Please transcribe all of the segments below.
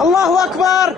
الله أكبر.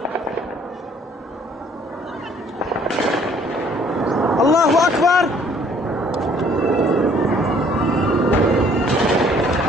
الله أكبر.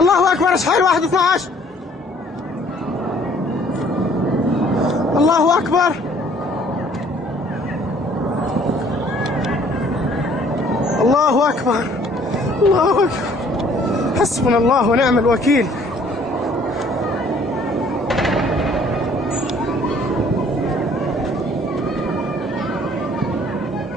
الله أكبر. اشحال واحد 12 الله أكبر. الله أكبر. الله أكبر. حسبنا الله ونعم الوكيل.